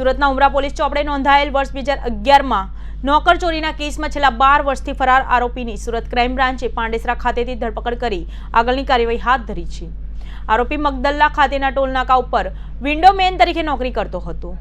સુરતના ઉમરા પોલીસ ચોપડે નોંધાયેલ વર્ષ બે હજાર અગિયારમાં નોકર ચોરીના કેસમાં છેલ્લા બાર વર્ષથી ફરાર આરોપીની સુરત ક્રાઇમ બ્રાન્ચે પાંડેસરા ખાતેથી ધરપકડ કરી આગળની કાર્યવાહી હાથ ધરી છે. આરોપી મગદલ્લા ખાતેના ટોલનાકા ઉપર વિન્ડોમેન તરીકે નોકરી કરતો હતો.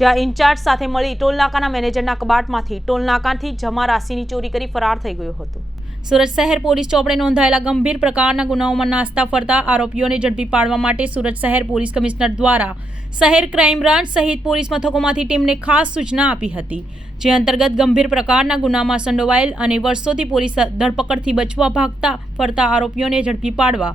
જ્યાં ઇન્ચાર્જ સાથે મળી ટોલનાકાના મેનેજરના કબાટમાંથી ટોલનાકાથી જમા રાશિની ચોરી કરી ફરાર થઈ ગયો હતો. સુરત શહેર પોલીસ ચોપડે નોંધાયેલા ગંભીર પ્રકારના ગુનાઓમાં નાસ્તા ફરતા આરોપીઓને ઝડપી પાડવા માટે સુરત શહેર પોલીસ કમિશનર દ્વારા શહેર ક્રાઇમ બ્રાન્ચ સહિત પોલીસ મથકોમાંથી ટીમને ખાસ સૂચના આપી હતી. જે અંતર્ગત ગંભીર પ્રકારના ગુનામાં સંડોવાયેલ અને વર્ષોથી પોલીસ ધરપકડથી બચવા ભાગતા ફરતા આરોપીઓને ઝડપી પાડવા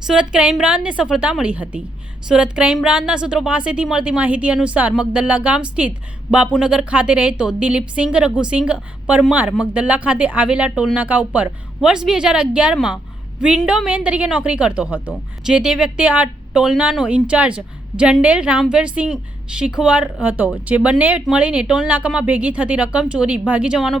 સુરત ક્રાઇમ બ્રાન્ચને સફળતા મળી હતી. સુરત ક્રાઇમ બ્રાન્ચના સૂત્રો પાસેથી મળતી માહિતી અનુસાર મગદલ્લા ગામ સ્થિત બાપુનગર ખાતે રહેતો દિલીપસિંહ રઘુસિંહ પરમાર મગદલ્લા ખાતે આવેલા ટોલનાકા ઉપર વર્ષ બે હજાર અગિયારમાં વિન્ડોમેન તરીકે નોકરી કરતો હતો. જે તે વ્યક્તિ આ ટોલનાનો ઇન્ચાર્જ જંડેલ રામવીરસિંહ શીખવાર હતો, જે બંને મળીને ટોલનાકામાં ભેગી થતી રકમ ચોરી ભાગી જવાનો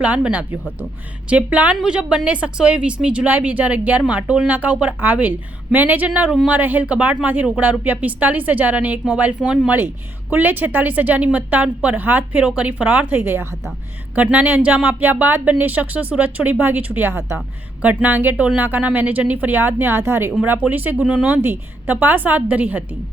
પ્લાન બનાવ્યો હતો. જે પ્લાન મુજબ બંને શખ્સોએ વીસમી જુલાઈ બે હજાર અગિયારમાં ટોલનાકા ઉપર આવેલ મેનેજરના રૂમમાં રહેલ કબાટમાંથી રોકડા રૂપિયા પિસ્તાલીસ હજાર અને એક મોબાઈલ ફોન મળી કુલ્લે છેતાલીસ હજારની મત્તા પર હાથ ફેરો કરી ફરાર થઈ ગયા હતા. ઘટનાને અંજામ આપ્યા બાદ બંને શખ્સો સુરત છોડી ભાગી છૂટ્યા હતા. ઘટના અંગે ટોલનાકાના મેનેજરની ફરિયાદને આધારે ઉમરા પોલીસે ગુનો નોંધી તપાસ હાથ ધરી હતી.